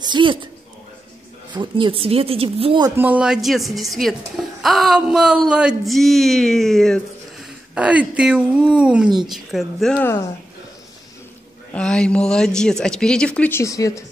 Свет! Вот, нет, Свет, иди. Вот, молодец, иди, Свет. А, молодец! Ай, ты умничка, да. Ай, молодец. А теперь иди включи свет.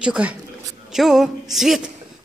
Чё-ка? Чё? Свет!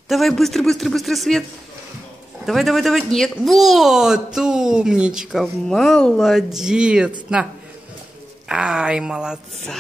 Давай быстро, быстро, быстро свет. Давай, давай, давай. Нет. Вот, умничка. Молодец. На. Ай, молодца.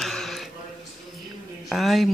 Ай, молодца.